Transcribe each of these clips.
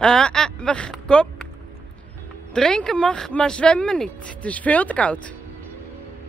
Ah, ah, we, g- kom. Drinken mag, maar zwemmen niet. Het is veel te koud.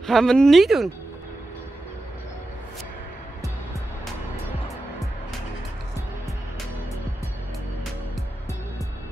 Gaan we niet doen.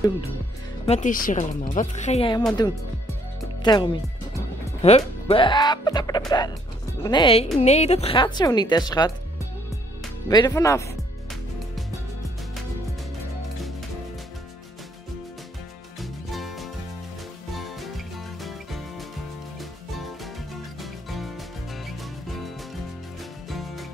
Doen. Wat is er allemaal? Wat ga jij allemaal doen? Tell me. Nee, nee, dat gaat zo niet, hè, schat. Ben je er vanaf?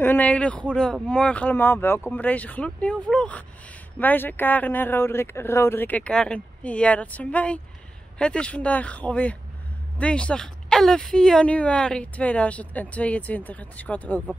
Een hele goede morgen allemaal. Welkom bij deze gloednieuwe vlog. Wij zijn Karen en Roderick. Roderick en Karen. Ja, dat zijn wij. Het is vandaag alweer dinsdag 11 januari 2022. Het is kwart over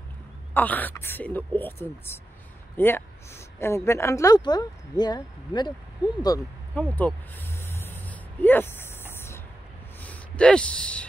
acht in de ochtend. Ja. En ik ben aan het lopen. Ja, met de honden. Helemaal top. Yes. Dus,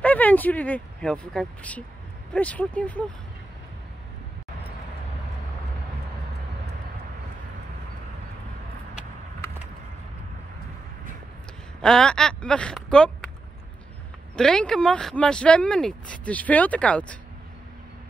wij wensen jullie weer heel veel kijkplezier. bij Deze gloednieuwe vlog. Ah, ah, we, g- kom. Drinken mag, maar zwemmen niet. Het is veel te koud.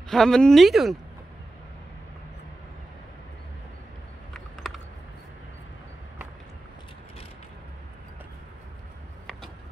Gaan we niet doen.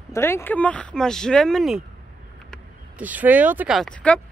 Drinken mag, maar zwemmen niet. Het is veel te koud. Kom.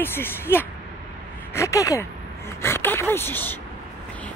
Ga kijken, beestjes. Ja. Ga kijken. Ga kijken, beestjes.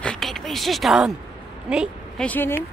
Ga kijken, beestjes dan. Nee, geen zin in.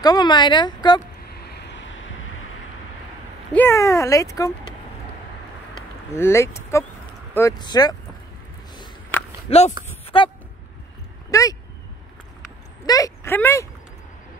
Kom maar meiden, kom. Ja, leed, kom. Leed, kom. Goed zo. Lof, kom. Doei. Doei, ga mee.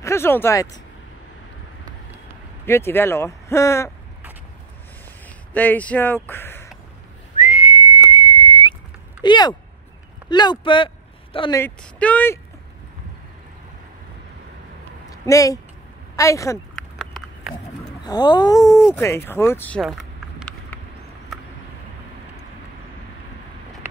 Gezondheid. Jullie wel hoor. Deze ook. Yo, lopen. Dan niet. Doei. Nee, eigen. Oké, goed zo.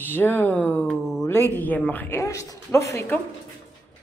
Zo, Lady, jij mag eerst. Loffie, kom.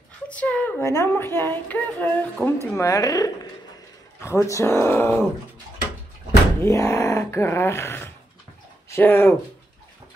Goed zo, en nou mag jij. Keurig, komt u maar. Goed zo. Ja, keurig. Zo.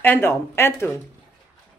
En dan, en toen.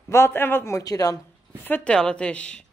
Wat en wat moet je dan? Vertel het eens.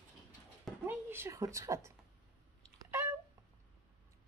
Nee, is er goed, schat. Oh.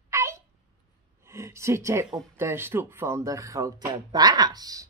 Ei. Zit jij op de stoep van de grote baas?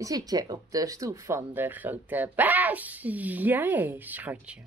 Zit jij op de stoep van de grote baas? Jij, schatje.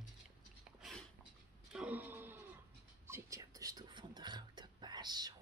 Zit je op de stoep van de grote baas?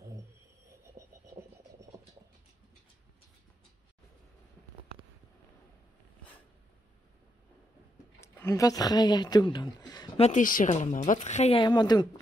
Wat ga jij doen dan? Wat is er allemaal? Wat ga jij allemaal doen?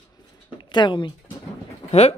Tell me. Huh?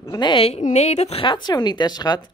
Nee, nee, dat gaat zo niet, hè, schat.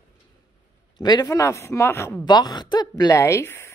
Ben je er vanaf? Mag wachten, blijf.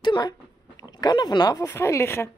Doe maar. Kan er vanaf of ga je liggen?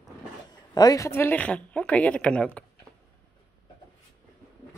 Oh, je gaat weer liggen. Oké, ja, dat kan ook.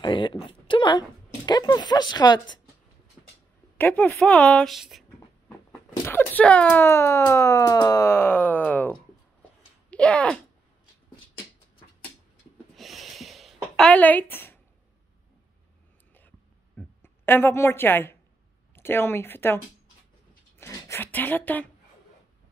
Oh, doe maar. Ik heb hem vast, schat. Ik heb hem vast. Goed zo. Ja. Eileed. En wat moet jij? Tell me, vertel. Vertel het dan.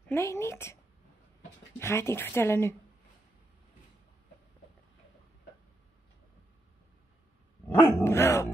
Nee, niet. Ga je het niet vertellen nu?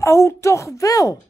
Oh, toch wel.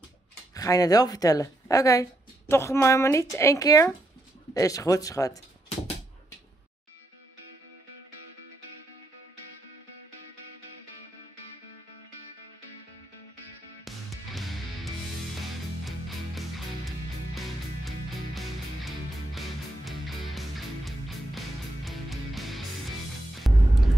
Ga je het wel vertellen? Oké, toch maar, maar niet één keer. Is goed, schat.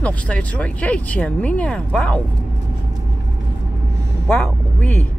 Nog steeds hoor. Jeetje, Mina, wauw. Wauw, wie.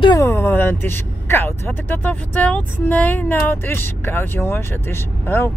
Het is koud. Had ik dat al verteld? Nee, nou het is koud jongens. Het is wel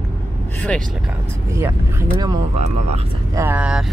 vreselijk koud. Ja, gaan jullie allemaal maar wachten. Dag.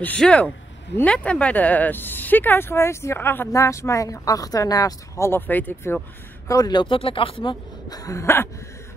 Zo, net en bij de ziekenhuis geweest. Hier naast mij, achter, naast, half, weet ik veel. Rodi loopt ook lekker achter me.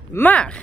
maar,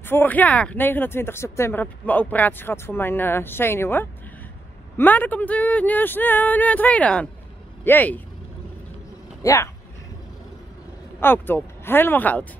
vorig jaar, 29 september, heb ik mijn operatie gehad voor mijn uh, zenuwen. Maar er komt nu, nu, nu een tweede aan. Jee. Ja. Ook top. Helemaal goud.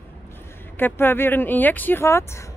Ik heb uh, weer een injectie gehad.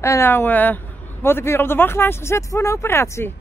En nou... word ik weer op de wachtlijst gezet voor een operatie.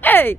Hé! Hey.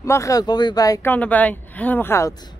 Mag er ook wel weer bij, kan erbij. Helemaal goud.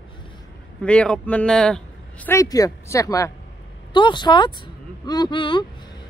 Weer op mijn uh, streepje, zeg maar. Toch, schat? Mm -hmm.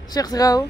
Zegt Ro.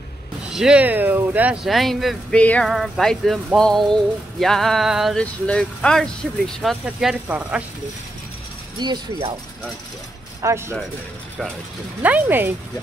Zo, daar zijn we weer bij de mal. Ja, dat is leuk. Alsjeblieft, schat. Heb jij de kar? Alsjeblieft. Die is voor jou. Dankjewel. Alsjeblieft. Blij mee. Blij mee? Ja.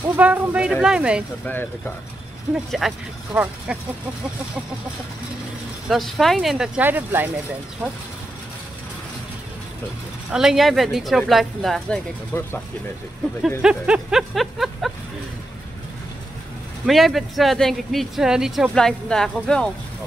Hoe, waarom ben je er blij mee? Met mijn eigen kar. Met je eigen kar. Dat is fijn en dat jij er blij mee bent, schat. Alleen jij bent niet zo blij vandaag, denk ik. Een borstlachje met ik. Maar jij bent uh, denk ik niet, uh, niet zo blij vandaag, of wel? Oh.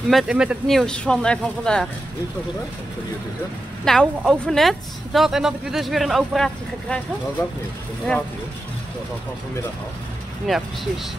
Met, met het nieuws van, uh, van vandaag. Niet zo vandaag? Van YouTube, hè? Nou, over net. Dat en dat ik dus weer een operatie ga krijgen. Nou, dat niet. Dat Ja. niet. Dat was van vanmiddag al. Ja, precies.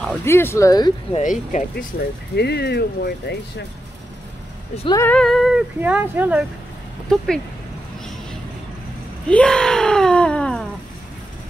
Oh, die is leuk. Nee, kijk, die is leuk. Heel mooi deze. Is leuk. Ja, is heel leuk. Toppie. Ja!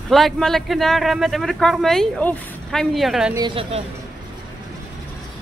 Gelijk maar lekker naar, eh, met, met de kar mee? Of ga je hem hier eh, neerzetten?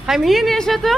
Ga je hem hier neerzetten?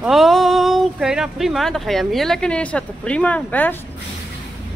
Oh, oké, nou prima. Dan ga je hem hier lekker neerzetten. Prima, best.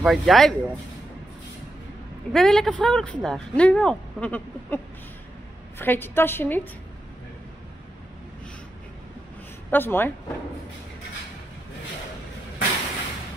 Wat jij wil. Ik ben weer lekker vrolijk vandaag. Nu wel. Vergeet je tasje niet. Dat is mooi.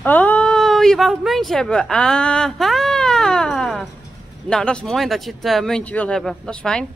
Oh, je wou het muntje hebben. Aha. Nou, dat is mooi dat je het uh, muntje wil hebben. Dat is fijn.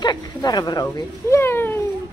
Kijk, daar hebben we weer. Yay.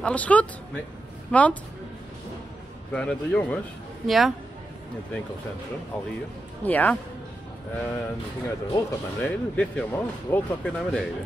Alles goed? Nee. Want? Het waren de jongens Ja. in het winkelcentrum, al hier. Ja. En die gingen uit de roltrap naar beneden, het hier omhoog, roltrap weer naar beneden.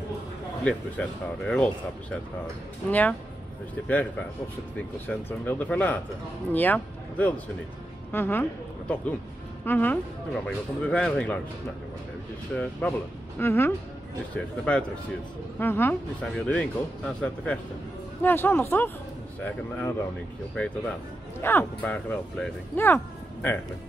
Het lift bezet houden, en roltrap bezet houden. Ja. Dus die heb jij gevraagd of ze het winkelcentrum wilden verlaten. Ja. Dat wilden ze niet, Mhm. maar toch doen. Mhm. Toen kwam er iemand van de beveiliging langs. Nou, toen was eventjes eh, babbelen. Mhm. Dus die heeft naar buiten gestuurd. Mhm. Die staan weer in de winkel, staan ze daar te vechten. Ja, is handig toch? Dat is eigenlijk een aanranding op heterdaad. Ja. Openbare geweldpleging. Ja. Eigenlijk.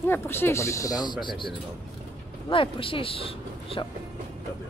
Ja, precies. maar niet gedaan, bij geen zin in dan. Nee, precies. Zo. Dat is.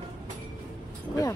Ja.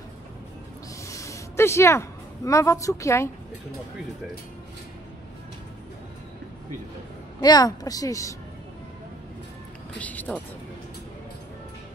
Dus ja, maar wat zoek jij? Ik zit maar tegen. Fusie Ja, precies. Precies dat.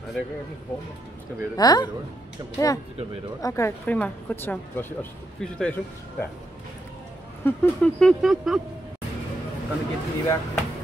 Maar dat heb ik ook niet gevonden. Ik kan weer, ik Huh? kan weer door. Ik heb Ja. je kan weer door. Oké, prima. Goed zo. Als je, als je zoekt, ja. kan ik even niet werken?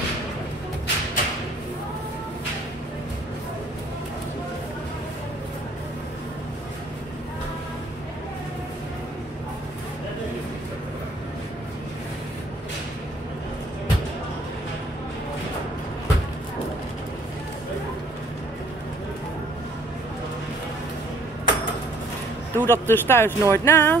doe dat dus thuis nooit na.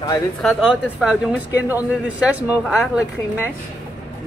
Nou, dit gaat altijd fout, jongens. Kinderen onder de zes mogen eigenlijk geen mes.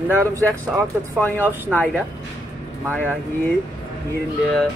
En daarom zeggen ze altijd van je afsnijden. Maar ja, hier, hier in de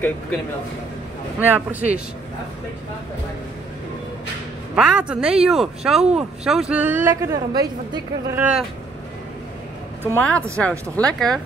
keuken kunnen we dat. Ja, precies. Water, nee joh. Zo, zo is lekkerder. Een beetje wat dikkerder. eh, tomatensaus, toch lekker?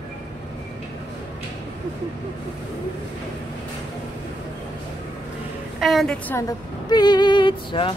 En dit zijn de pizza's.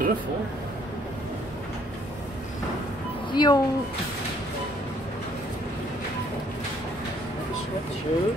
Truffel? Yo. Zo.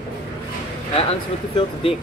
Ja, anders wordt het veel te dik.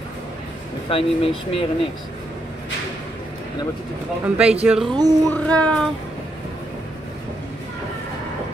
Dan ga je niet mee smeren, niks. En dan wordt het. Een beetje roeren.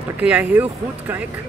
Dat kun jij heel goed, kijk.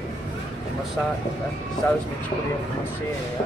Massa, eh, saus met je proberen te masseren, ja.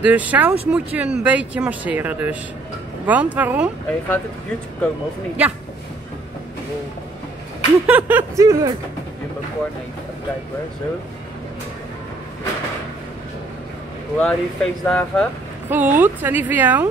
De saus moet je een beetje masseren dus. Want waarom? En je gaat het op YouTube komen, of niet? Ja, Wow. tuurlijk. Jumbo corn zo. Hoe waren die feestdagen? Goed, en die van jou?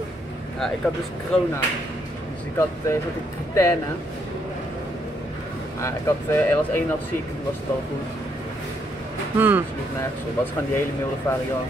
Ja, ik had dus corona. Dus ik had uh, zat in quarantaine. Maar ik had, eh, er was één nacht ziek, toen was het al goed. Hmm. Dus nergens op. Dat was gewoon die hele milde variant.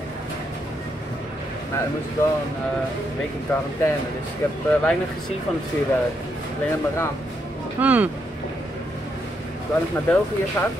Maar dan moest ik wel een eh, week in quarantaine. Dus ik heb eh, weinig gezien van het vuurwerk. Alleen aan mijn raam. Hmm. Ik wou nog naar België gaan.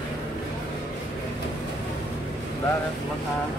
Daar even wat halen.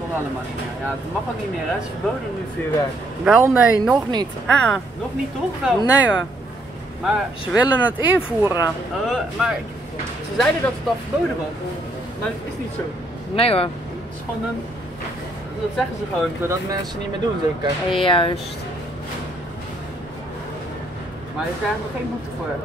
Kon allemaal niet meer. Ja, het mag ook niet meer, hè? Het is verboden nu vuurwerk. Wel nee, nog niet. Ah, Nog niet toch wel? nee hoor. Maar, Ze willen het invoeren. eh, maar ze zeiden dat het al verboden was. Maar het is niet zo. Nee hoor. Het is gewoon een. Dat zeggen ze gewoon, doordat mensen niet meer doen, zeker. Juist. Maar je krijgt er geen boete voor.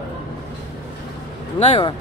Nee hoor.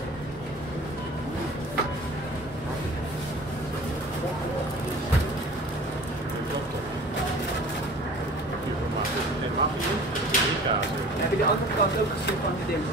Heb je die andere kant ook gezien van die ding?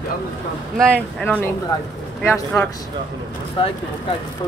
Die andere kant. Nee, en nog niet. Ja, straks.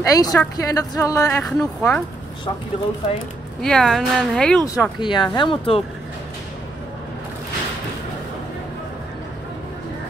Eén zakje en dat is al echt genoeg hoor. Zakje eroverheen. Ja, een, een heel zakje, ja. Helemaal top.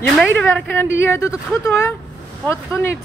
Je medewerker en die eh, doet het goed hoor. Hoort het toch niet?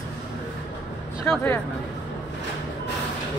Scheelt weer.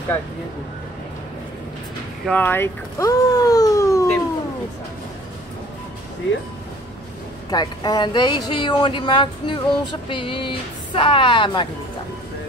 Kijk, hier. Kijk. Oeh. pizza. Zie je? Kijk, en deze jongen die maakt nu onze pizza. Maak een pizza.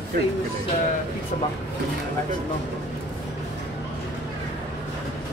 Famous uh, pizzabak in uh, Leidschendam.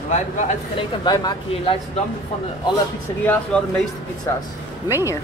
Maar Wij hebben wel uitgerekend, wij maken hier in Leidschendam van alle pizzeria's wel de meeste pizza's. Meen je?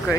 Oké.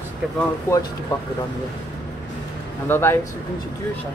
Dus ik heb wel een koordje te pakken dan hier. En dat wij zo doen ze duur zijn.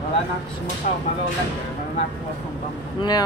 Maar wij maken ze massaal, maar wel lekker. Maar we maken wel gewoon dan Ja.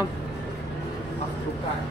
achter elkaar.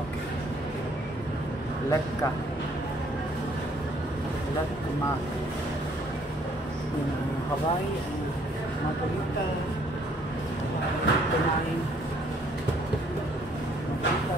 Oké. Lekker. Lekker maken. In eh, Hawaii en margarita. Tonijn. Margarita.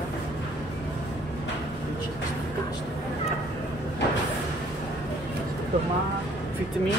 Beetje kutst. Tomaat. Vitamine.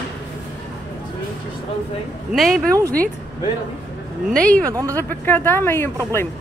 Vitamintjes eroverheen. Nee, bij ons niet. Wil je dat niet? Nee, want anders heb ik eh, daarmee een probleem.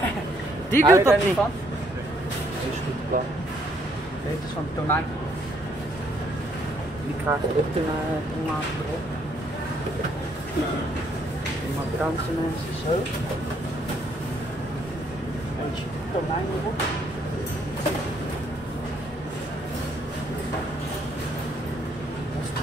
Die wil dat niet van? Dat is goed plan. Dit is van tonijn. Die krijg je ook tona- tomaten erop. Brandse mensen zo. Beetje tonijn erop.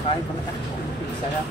Het geheim van de echte goede pizza, ja.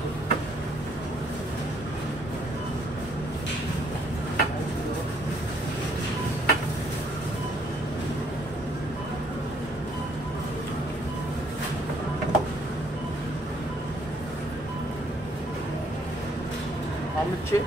Hammetje.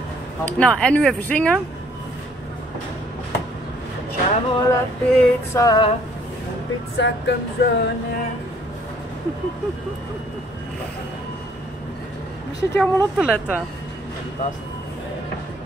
Nou, en nu even zingen. Facciamo la pizza pizza canzone. Waar zit je allemaal op te letten? Fantastisch.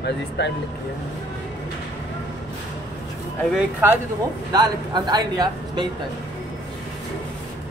Maar die is tijdelijk. Ja. Hey, ik ga het erop. Dadelijk aan het einde, ja. is beter. Dat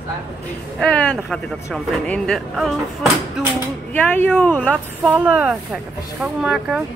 is eigenlijk beter. En dan gaat hij dat zo meteen in de oven doen. Ja joh, laat vallen. Kijk, even schoonmaken.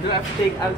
Doe even take uit.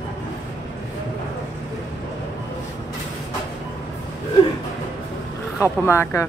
Grappen maken.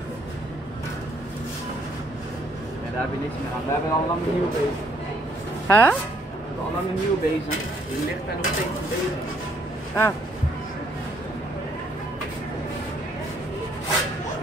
Ja, daar heb je niks meer aan. We hebben al lang een nieuwe bezig. Hè? We hebben al lang een nieuwe bezig. Die ligt daar nog steeds bezig. Ah.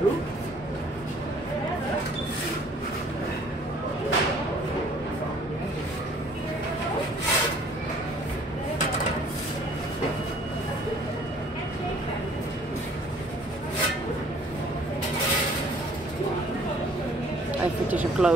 Doe.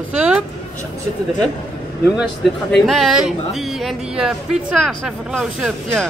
Een close-up. Zo, zitten erin. Jongens, dit gaat helemaal goed Nee, komen. die en die eh, pizza's even close-up. Ja.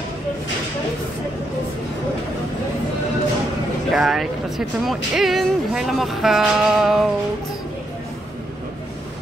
Kijk, dat zit er mooi in. Helemaal goud.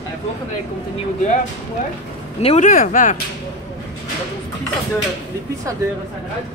En volgende week komt een nieuwe deur voor. Nieuwe deur, waar? Dat onze pizzadeuren, die pizzadeuren zijn eruit.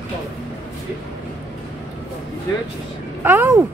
Zie? Die deurtjes. Oh,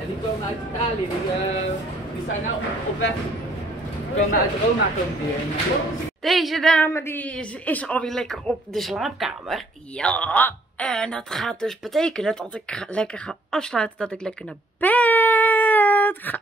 En die komen uit Italië. Die, eh, die zijn nou op weg. Komen uit Roma komen. Deze dame die is, alweer lekker op de slaapkamer. Ja, en dat gaat dus betekenen dat ik lekker ga afsluiten, dat ik lekker naar bed ga.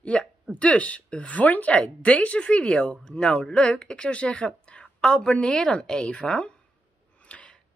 Ja, dus vond jij deze video nou leuk? Ik zou zeggen, abonneer dan even.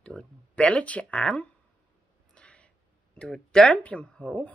Doe het belletje aan. Doe het duimpje omhoog.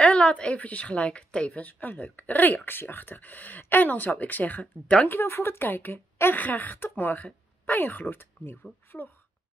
En laat eventjes gelijk tevens een leuke reactie achter. En dan zou ik zeggen, dankjewel voor het kijken en graag tot morgen bij een gloednieuwe vlog.